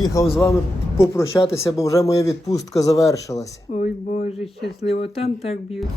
приїхав з вами попрощатися, бо вже моя відпустка завершилася. Ой Боже, щасливо, там так б'ють.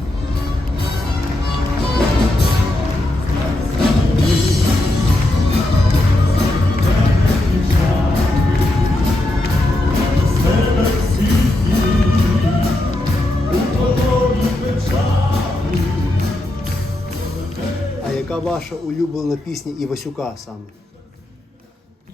А яка ваша улюблена пісня Івасюка саме?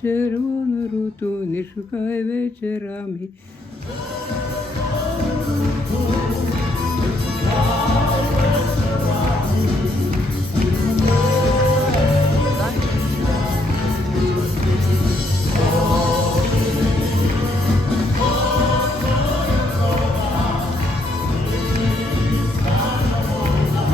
Червону руту не шукай вечорами.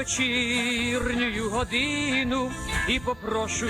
Вечірню годину і попрошу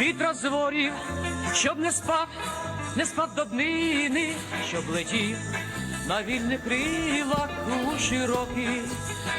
вітра з ворів, щоб не спав, не спав до днини, щоб летів на вільних крилах у широкі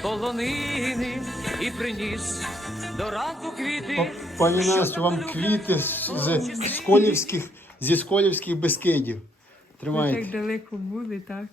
полонини і приніс до ранку квіти. Пані Настю, вам квіти з, з Сколівських, зі Сколівських безкидів. Ви Тримайте. так далеко були, так.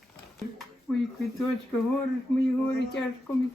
Мої квіточки, гори, мої гори тяжко між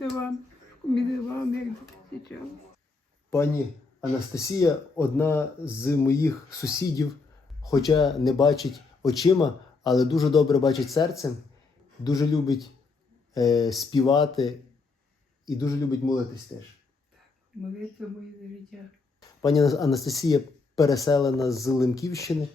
між як. Пані Анастасія одна з моїх сусідів, хоча не бачить очима, але дуже добре бачить серцем, дуже любить е, співати і дуже любить молитись теж. Молитва моє життя. Пані Анастасія переселена з Лемківщини,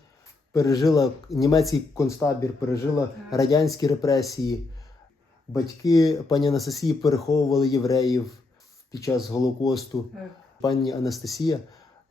пережила німецький концтабір, пережила радянські репресії. Батьки пані Анастасії переховували євреїв під час Голокосту. Пані Анастасія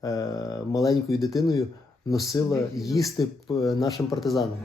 е, маленькою дитиною носила їсти нашим партизанам.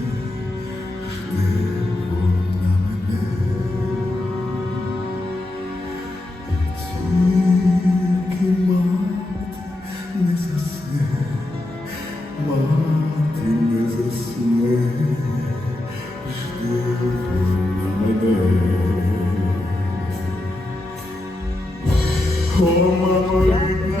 О, мамо, рідна,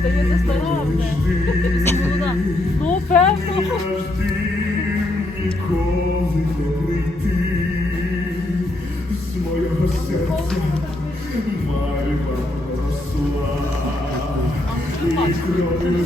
Що я заставляю? Ну, певно. ніколи не прийти. З моєго серця мальва росла, і кров'ю Не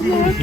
плач,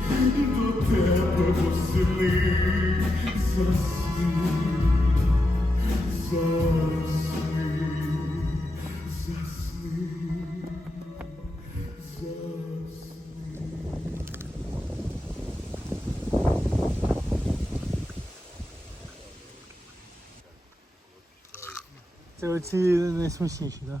Це оці найсмачніші, так?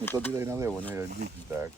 Ну тоді дай налив, вони дійсно так.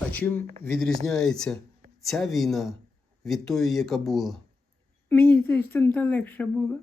А чим відрізняється ця війна від тої, яка була? Мені здається, там та легша була.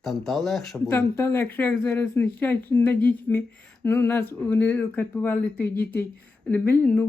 Там та легша була? Там та легше, як зараз нещастя над дітьми. Ну, нас вони катували тих дітей. Не були, ну,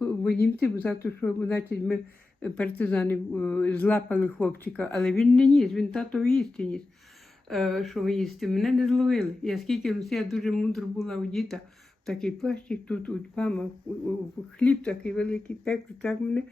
бо німці, бо за те, що значить, ми партизани е, злапали хлопчика, але він не ніс, він тато їсти ніс. Е, Що їсти? Мене не зловили. Я скільки ну, я дуже мудро була у діта, такий плащик, тут мама, у- у- хліб такий великий, пекло, так мене.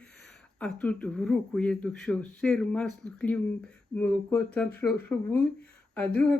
А тут в руку є що сир, масло, хліб, молоко, там що, що були, а друга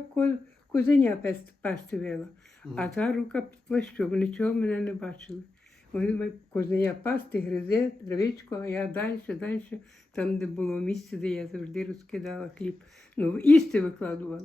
козеня пасти вела. А та рука під плащом, нічого мене не бачили. Козеня пасти, гризе, травичку, а я далі, далі, там, де було місце, де я завжди розкидала хліб. Ну, їсти викладувала.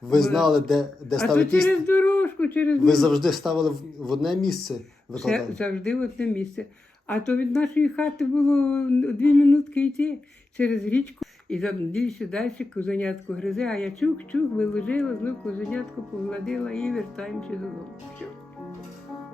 Ви знали, де, де А то ставити через дорожку, через Ви завжди ставили в, одне місце, Це викладали? завжди в одне місце. А то від нашої хати було дві минутки йти через річку. І там більше далі козенятко гризе, а я чух-чух виложила, знов козенятко погладила і вертаємося додому. Все.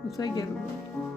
Оце я робила.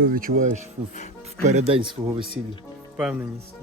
Що відчуваєш в, в переддень свого весілля? Впевненість.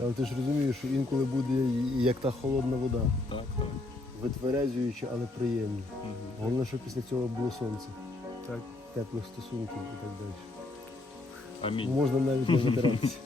Але ти ж розумієш, що інколи буде як та холодна вода. Так, так. Витверезуюча, але приємна. Головне, щоб після цього було сонце, Так. теплих стосунків і так далі. Амінь. Можна навіть не забиратися.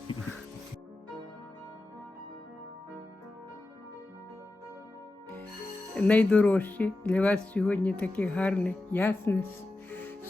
Найдорожче для вас сьогодні таке гарне, ясне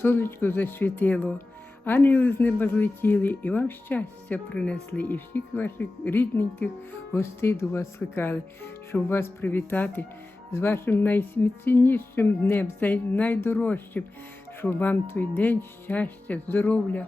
сонечко засвітило. Ангели з неба злетіли і вам щастя принесли, і всіх ваших рідненьких гостей до вас скликали, щоб вас привітати з вашим найціннішим днем, найдорожчим, щоб вам той день щастя, здоров'я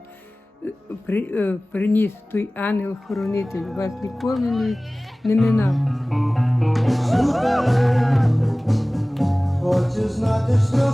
е, при, е, приніс той ангел-хоронитель, вас ніколи не, не минав. Хочу знати, що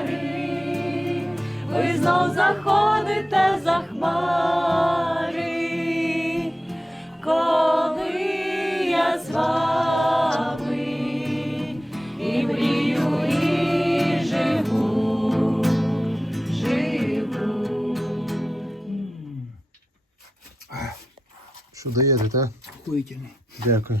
даєте, так? Витягни. Дякую.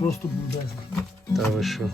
Просто буде. Та ви що?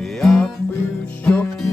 Я пив щоки,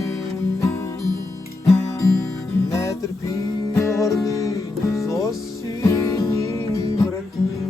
не терпів гордині, злості, ні брехні.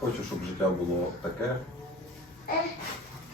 Хочу, щоб життя було таке.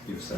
І все.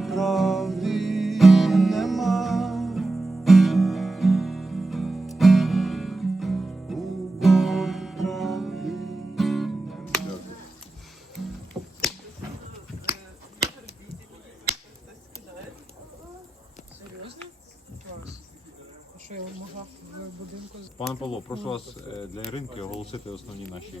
Пане Павло, прошу вас е, для Іринки оголосити основні наші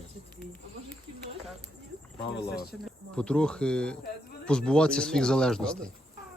правила. Потрохи позбуватися своїх залежностей.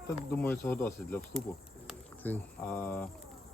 Та думаю, цього досить для вступу. Ти. А,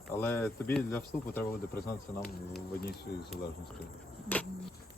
але тобі для вступу треба буде признатися нам в одній своїй залежності.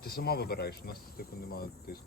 Ти сама вибираєш, у нас типу немає тиску.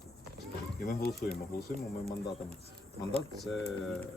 І ми голосуємо. Голосуємо ми мандатами. Мандат це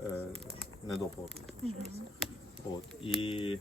е, недоплата. От. І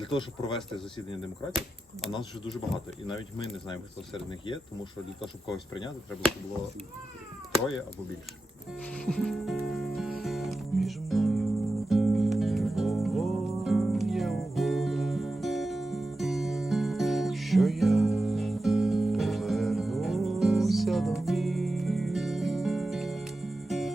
для того, щоб провести засідання демократів, а нас вже дуже багато. І навіть ми не знаємо, хто серед них є, тому що для того, щоб когось прийняти, треба, щоб було троє або більше.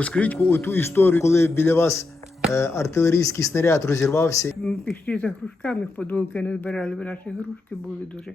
Розкажіть оту історію, коли біля вас е, артилерійський снаряд розірвався. Ми пішли за грушками, подолки не збирали, бо наші грушки були дуже.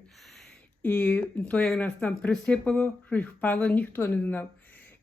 І то, як нас там присипало, щось впало, ніхто не знав.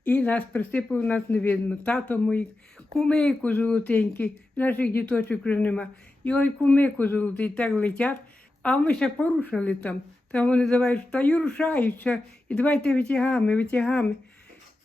І нас присипало, нас не видно. Тато мої, кумику золотенький, наших діточок вже нема. І ой, кумику золотий, так летять, а ми ще порушили там. Там вони давай, та й рушаються, і давайте витягами, витягами.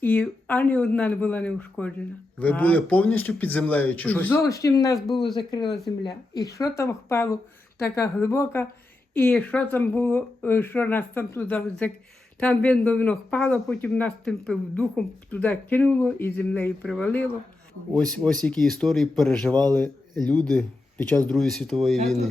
І ані одна не була не ушкоджена. Ви А- були повністю під землею чи щось? Зовсім нас було закрила земля. І що там впало, така глибока, і що там було, е, що нас там туди зак... Там видно, воно впало, потім нас тим духом туди кинуло і землею привалило. Ось ось які історії переживали люди під час Другої світової війни.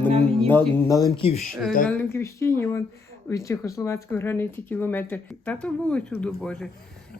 На, на, на Лемківщині, Е, На так? Лемківщині вон, від Чехословацької границі кілометр. Та то було чудо Боже,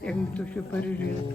як ми то все пережили.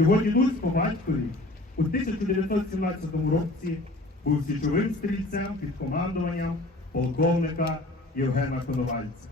Його дідусь по батькові у 1917 році був січовим стрільцем під командуванням полковника Євгена Коновальця.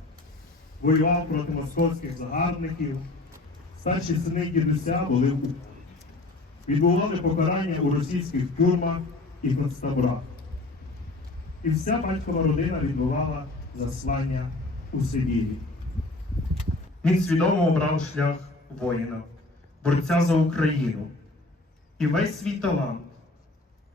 Воював проти московських загарбників. Старші сини дідуся були у відбували покарання у російських тюрмах і концтаборах. І вся батькова родина відбувала заслання у Сибірі. Він свідомо обрав шлях воїна, борця за Україну, і весь свій талант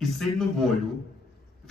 і сильну волю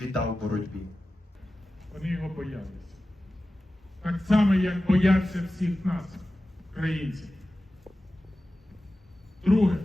віддав боротьбі. Вони його боялися. Так само, як боявся всіх нас, українців. Друге.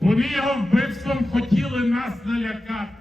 Вони його вбивством хотіли нас налякати.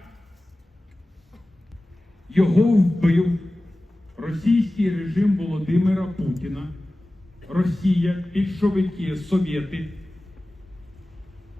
Його вбив російський режим Володимира Путіна, Росія, більшовики, совєти,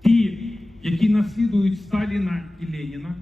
ті, які наслідують Сталіна і Леніна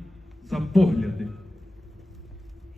за погляди,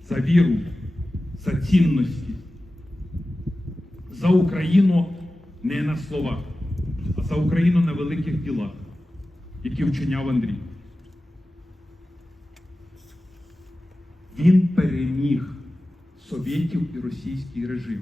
за віру, за цінності, за Україну не на словах, а за Україну на великих ділах, які вчиняв Андрій. Він переміг совєтів і російський режим.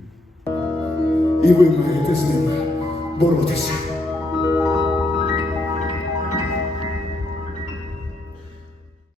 І ви маєте з ним боротися.